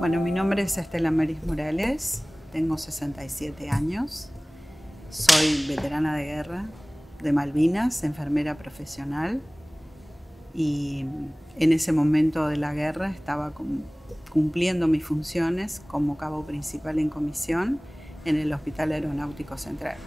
Bueno, mi nombre es Estela Maris Morales, tengo 67 años, soy veterana de guerra de Malvinas, enfermera profesional y en ese momento de la guerra estaba cumpliendo mis funciones como cabo principal en comisión en el Hospital Aeronáutico Central.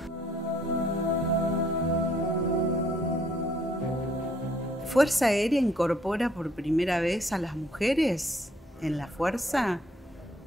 Fuerza Aérea incorpora por primera vez a las mujeres en la Fuerza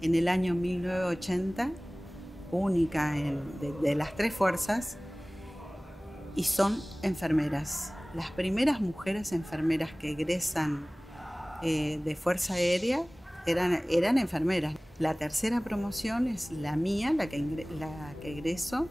en el año 1980, única de, las tres fuerzas, y son enfermeras. Las primeras mujeres enfermeras que egresan eh, de Fuerza Aérea eran, eran enfermeras. La tercera promoción es la mía, la que, la que egreso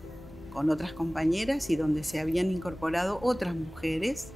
con otras compañeras y donde se habían incorporado otras mujeres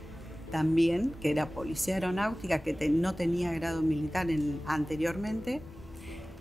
también, que era policía aeronáutica, que no tenía grado militar anteriormente.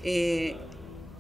Eh,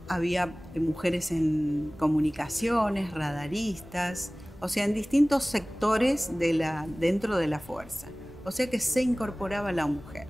había mujeres en comunicaciones, radaristas, o sea, en distintos sectores de la, dentro de la fuerza. O sea que se incorporaba la mujer.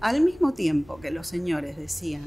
Al mismo tiempo que los señores decían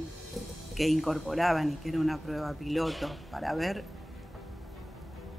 que incorporaban y que era una prueba piloto para ver,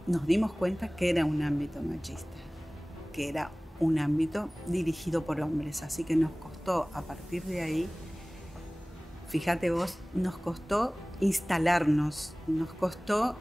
nos dimos cuenta que era un ámbito machista, que era un ámbito dirigido por hombres, así que nos costó a partir de ahí, fíjate vos, nos costó instalarnos, nos costó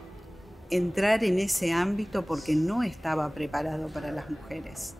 entrar en ese ámbito porque no estaba preparado para las mujeres,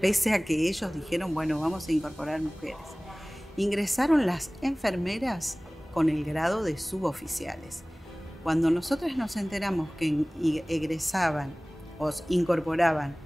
pese a que ellos dijeron, bueno, vamos a incorporar mujeres. Ingresaron las enfermeras con el grado de suboficiales. Cuando nosotros nos enteramos que egresaban o incorporaban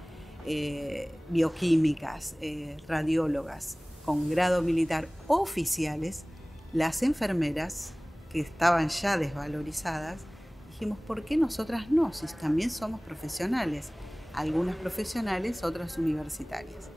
eh, bioquímicas, eh, radiólogas con grado militar oficiales, las enfermeras que estaban ya desvalorizadas, dijimos, ¿por qué nosotras no? Si también somos profesionales, algunas profesionales, otras universitarias.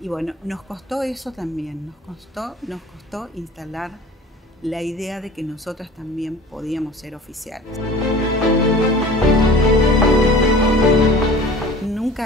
Y bueno, nos costó eso también, nos costó, nos costó instalar la idea de que nosotras también podíamos ser oficiales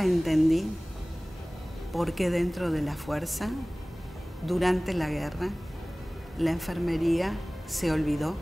entendí por qué dentro de la fuerza, durante la guerra, la enfermería se olvidó,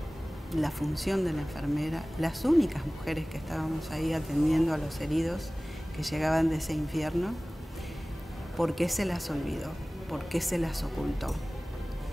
la función de la enfermera, las únicas mujeres que estábamos ahí atendiendo a los heridos que llegaban de ese infierno, ¿por qué se las olvidó? ¿Por qué se las ocultó?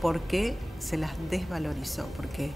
¿Por qué se las desvalorizó? Porque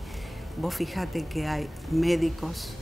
vos fijate que hay médicos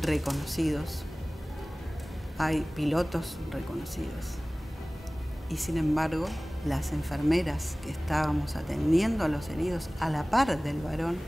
reconocidos, hay pilotos reconocidos. Y sin embargo, las enfermeras que estábamos atendiendo a los heridos a la par del varón,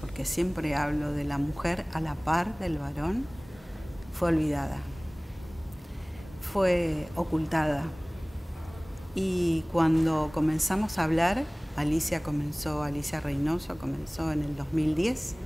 porque siempre hablo de la mujer a la par del varón, fue olvidada, fue ocultada. Y cuando comenzamos a hablar, Alicia comenzó, Alicia Reynoso comenzó en el 2010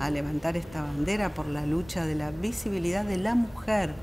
a levantar esta bandera por la lucha de la visibilidad de la mujer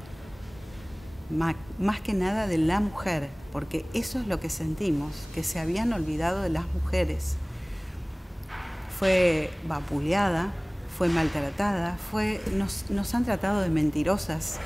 más que nada de la mujer, porque eso es lo que sentimos, que se habían olvidado de las mujeres. Fue vapuleada, fue maltratada, fue, nos, nos han tratado de mentirosas,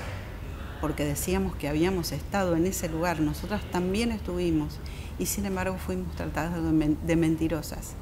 porque decíamos que habíamos estado en ese lugar, nosotras también estuvimos, y sin embargo fuimos tratadas de, mentirosas.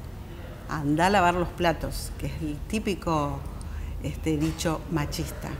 Anda a lavar los platos, que es el típico este, dicho machista.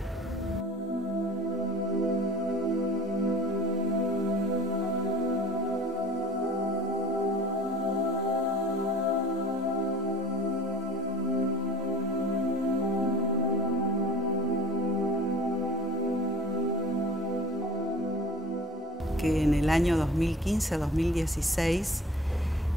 Que en el año 2015-2016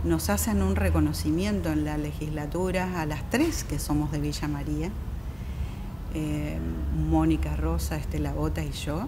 nos hacen un reconocimiento en la legislatura a las tres que somos de Villa María, eh, Mónica Rosa, Estela Bota y yo.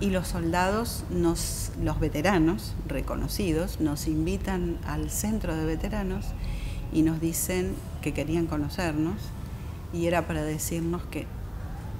Y los soldados, los veteranos reconocidos, nos invitan al centro de veteranos y nos dicen que querían conocernos y era para decirnos que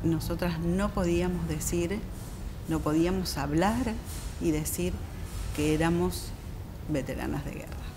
nosotras no podíamos decir no podíamos hablar y decir que éramos veteranas de guerra.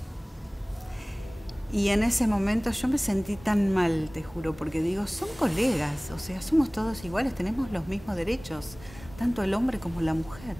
Y en ese momento yo me sentí tan mal, te juro, porque digo, son colegas, o sea, somos todos iguales, tenemos los mismos derechos, tanto el hombre como la mujer.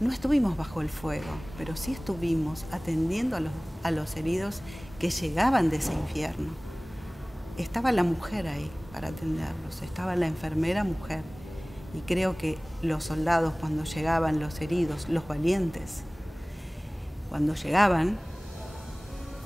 no estuvimos bajo el fuego, pero sí estuvimos atendiendo a los, a los heridos que llegaban de ese infierno. Estaba la mujer ahí para atenderlos, estaba la enfermera mujer. Y creo que los soldados cuando llegaban, los heridos, los valientes, cuando llegaban,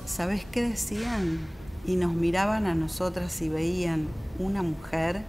¿sabes qué decían? Y nos miraban a nosotras y veían una mujer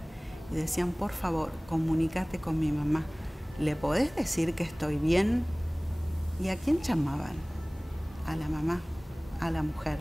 y decían, por favor, comunícate con mi mamá. ¿Le podés decir que estoy bien? ¿Y a quién llamaban? A la mamá, a la mujer.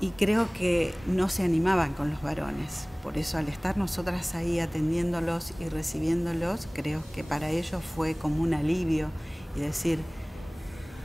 Y creo que no se animaban con los varones. Por eso al estar nosotras ahí atendiéndolos y recibiéndolos, creo que para ellos fue como un alivio y decir,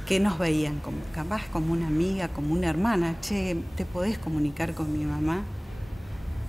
que nos veían como capaz como una amiga, como una hermana, che, ¿te podés comunicar con mi mamá?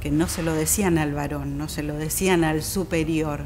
Que no se lo decían al varón, no se lo decían al superior.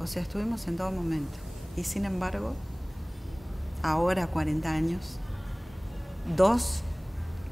O sea, estuvimos en todo momento. Y sin embargo, ahora 40 años, dos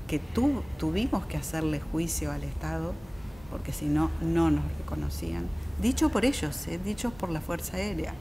que tu, tuvimos que hacerle juicio al Estado, porque si no, no nos reconocían. Dicho por ellos, ¿eh? dicho por la Fuerza Aérea.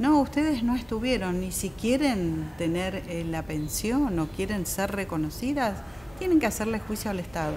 No, ustedes no estuvieron, ni si quieren tener eh, la pensión o quieren ser reconocidas, tienen que hacerle juicio al Estado.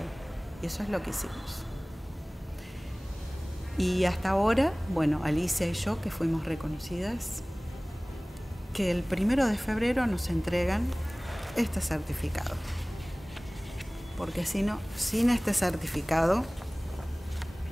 Y eso es lo que hicimos. Y hasta ahora, bueno, Alicia y yo, que fuimos reconocidas, que el primero de febrero nos entregan este certificado. Porque si no, sin este certificado,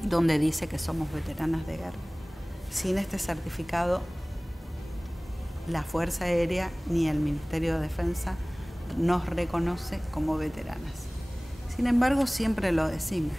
donde dice que somos veteranas de guerra, sin este certificado la Fuerza Aérea ni el Ministerio de Defensa nos reconoce como veteranas. Sin embargo, siempre lo decimos.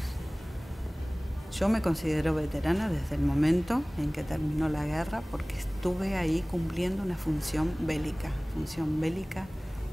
Yo me considero veterana desde el momento en que terminó la guerra porque estuve ahí cumpliendo una función bélica. Función bélica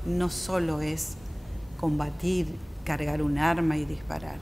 no solo es combatir, cargar un arma y disparar.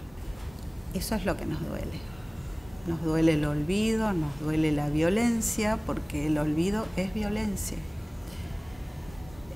Eso es lo que nos duele. Nos duele el olvido, nos duele la violencia, porque el olvido es violencia.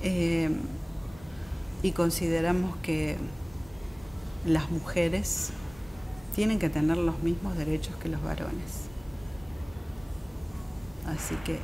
Eh, y consideramos que las mujeres tienen que tener los mismos derechos que los varones. Así que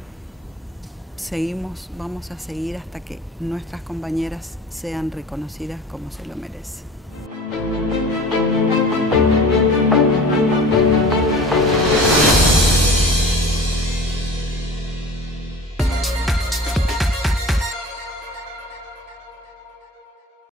seguimos, vamos a seguir hasta que nuestras compañeras sean reconocidas como se lo merecen. thank you